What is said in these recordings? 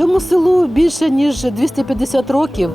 Цьому селу більше ніж 250 років.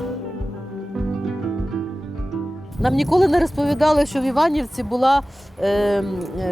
Нам ніколи не розповідали, що в Іванівці була е,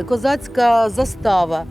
козацька застава.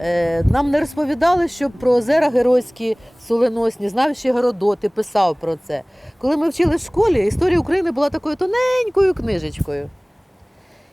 Е, нам не розповідали, що про озера геройські соленосні, знав ще Городот і писав про це. Коли ми вчили в школі, історія України була такою тоненькою книжечкою.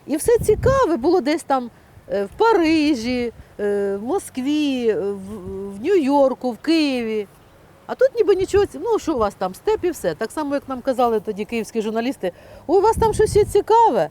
І все цікаве було десь там е, в Парижі, е, в Москві, в Нью-Йорку, в Києві. А тут ніби нічого, ну що у вас там, степ і все. Так само, як нам казали тоді київські журналісти, у вас там щось цікаве.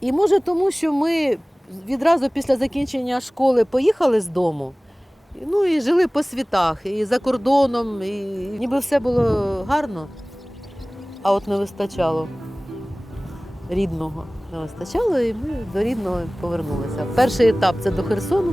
І може тому, що ми відразу після закінчення школи поїхали з дому, ну і жили по світах, і за кордоном, і ніби все було гарно, а от не вистачало рідного. Не вистачало, і ми до рідного повернулися. Перший етап це до Херсону,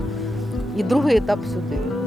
і другий етап сюди.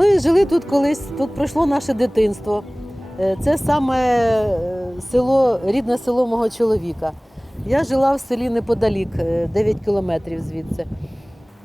Ми жили тут колись, тут пройшло наше дитинство. Е, Це саме е, село, рідне село мого чоловіка. Я жила в селі неподалік, е, 9 кілометрів звідси.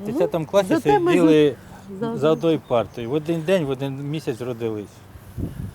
В 10 класі зате ми сиділи за- за одною партою. В один день, в один місяць родились.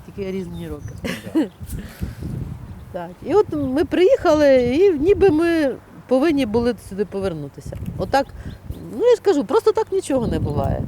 Тільки різні роки. Так. І от ми приїхали, і ніби ми повинні були сюди повернутися. Отак, ну я ж кажу, просто так нічого не буває.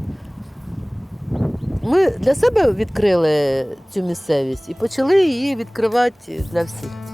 Ми для себе відкрили цю місцевість і почали її відкривати для всіх.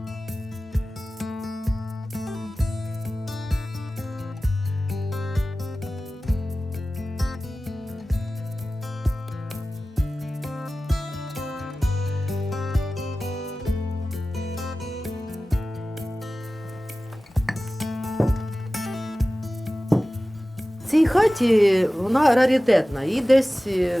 Цій хаті вона раритетна, їй десь е,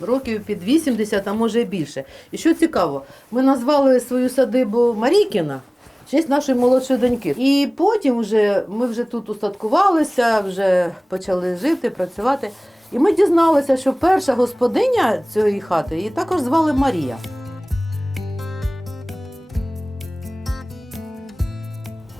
років під 80, а може і більше. І що цікаво, ми назвали свою садибу Марійкіна в честь нашої молодшої доньки. І потім вже ми вже тут устаткувалися, вже почали жити, працювати. І ми дізналися, що перша господиня цієї хати її також звали Марія.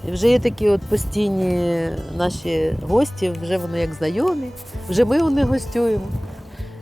І вже є такі от постійні наші гості, вже вони як знайомі, вже ми у них гостюємо.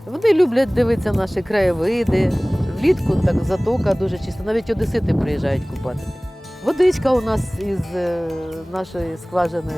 Вони люблять дивитися наші краєвиди. Влітку так затока дуже чисто. Навіть одесити приїжджають купатися. Водичка у нас із е, нашої скважини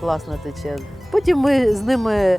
класна тече. Потім ми з ними е,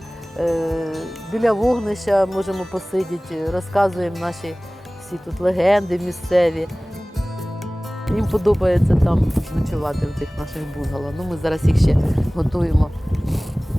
біля вогнища можемо посидіти, розказуємо наші всі тут легенди місцеві. Їм подобається там ночувати в тих наших бунгало. Ну, ми зараз їх ще готуємо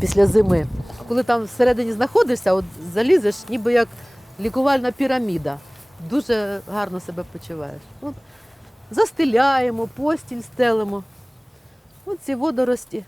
після зими. Коли там всередині знаходишся, от залізеш, ніби як лікувальна піраміда. Дуже гарно себе почуваєш. От, застеляємо, постіль стелимо. Ось ці водорості.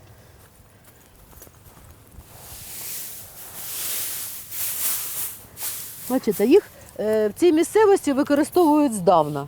Бачите, їх е, в цій місцевості використовують здавна.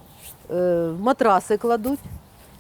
Е, матраси кладуть.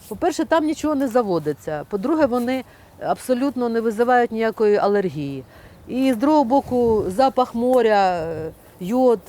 По-перше, там нічого не заводиться. По-друге, вони абсолютно не визивають ніякої алергії. І з другого боку, запах моря, е, йод,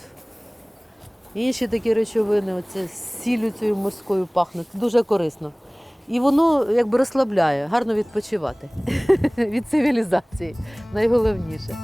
інші такі речовини, оце сіллю цією морською пахне. Це дуже корисно. І воно якби розслабляє, гарно відпочивати від цивілізації. Найголовніше.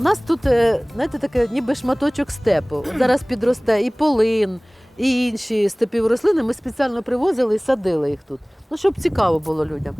У нас тут, е, знаєте, таке ніби шматочок степу. Зараз підросте і полин, і інші степіві рослини. Ми спеціально привозили і садили їх тут. Ну, щоб цікаво було людям.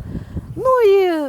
Ну і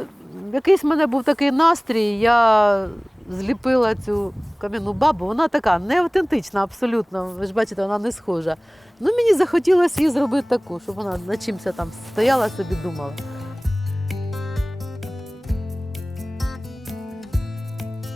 якийсь в мене був такий настрій, я зліпила цю кам'яну бабу. Вона така не автентична, абсолютно. Ви ж бачите, вона не схожа. Ну, мені захотілося її зробити таку, щоб вона на чимся там стояла собі, думала.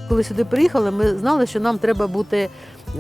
Коли сюди приїхали, ми знали, що нам треба бути,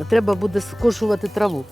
треба буде скошувати траву.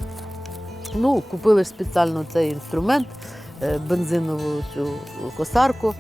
Ну, купили спеціально цей інструмент, е, бензинову цю косарку.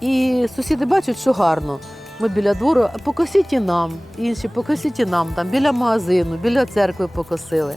І сусіди бачать, що гарно. Ми біля двору, а покосіть і нам, інші покосіть і нам, там біля магазину, біля церкви покосили.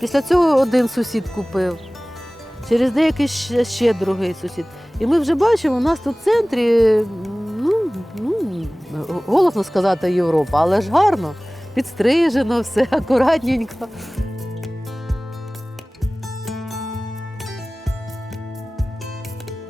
Після цього один сусід купив, через деякий ще, другий сусід. І ми вже бачимо, у нас тут в центрі, голосно сказати Європа, але ж гарно. підстрижено, все акуратненько.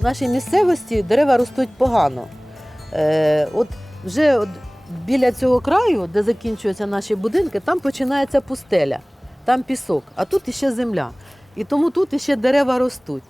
В нашій місцевості дерева ростуть погано. Е, от вже от біля цього краю, де закінчуються наші будинки, там починається пустеля, там пісок, а тут іще земля. І тому тут іще дерева ростуть.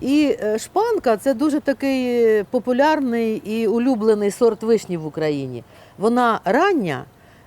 І е, шпанка це дуже такий популярний і улюблений сорт вишні в Україні. Вона рання,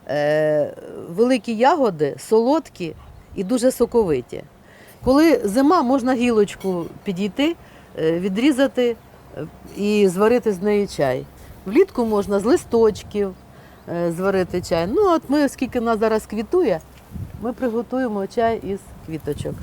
е, великі ягоди, солодкі і дуже соковиті. Коли зима, можна гілочку підійти, е, відрізати і зварити з неї чай. Влітку можна з листочків зварити чай. Ну, от ми, оскільки нас зараз квітує, ми приготуємо чай із квіточок.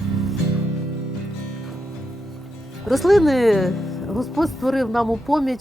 Рослини Господь створив нам у поміч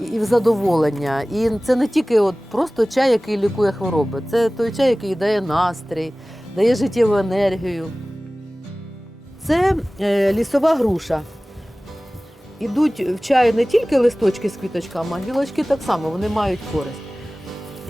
і- в задоволення. І це не тільки от просто чай, який лікує хвороби, це той чай, який дає настрій, дає життєву енергію. Це е, лісова груша. Ідуть в чай не тільки листочки з квіточками, а гілочки так само, вони мають користь.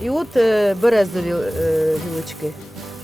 І от е, березові е, гілочки.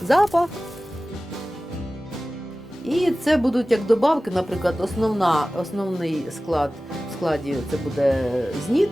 Запах. І це будуть як добавки, наприклад, основна, основний склад в складі це буде зніт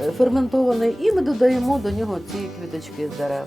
е, ферментований, і ми додаємо до нього ці квіточки з дерев.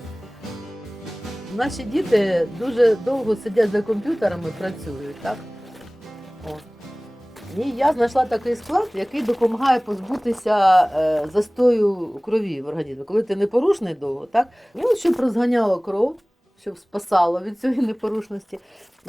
Наші діти дуже довго сидять за комп'ютерами, працюють, так? О. І я знайшла такий склад, який допомагає позбутися е, застою крові в організмі. Коли ти непорушний довго, так? От щоб розганяло кров, щоб спасало від цієї непорушності,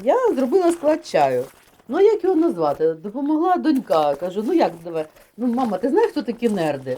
я зробила склад чаю. Ну, як його назвати? Допомогла донька. Кажу, ну як давай? Ну, мама, ти знаєш, хто такі нерди?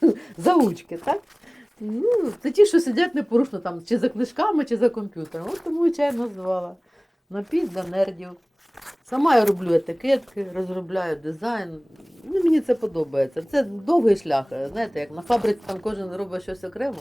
Заучки, так? Ну, це ті, що сидять непорушно там, чи за книжками, чи за комп'ютером. От тому і чай назвала. Напій для нердів. Сама я роблю етикетки, розробляю дизайн. Ну, мені це подобається. Це довгий шлях. Знаєте, як на фабриці там кожен робить щось окремо,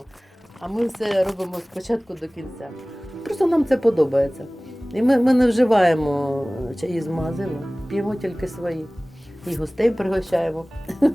а ми все робимо спочатку до кінця. Просто нам це подобається. І ми, ми не вживаємо чаї з магазину, п'ємо тільки свої. І гостей пригощаємо.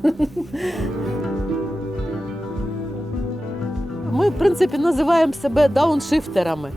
Ми, в принципі, називаємо себе дауншифтерами.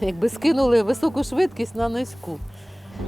Якби скинули високу швидкість на низьку.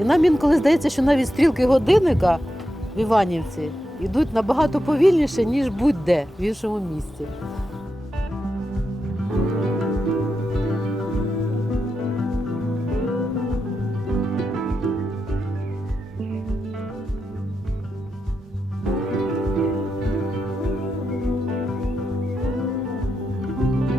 І нам інколи здається, що навіть стрілки годинника в Іванівці йдуть набагато повільніше, ніж будь-де в іншому місці.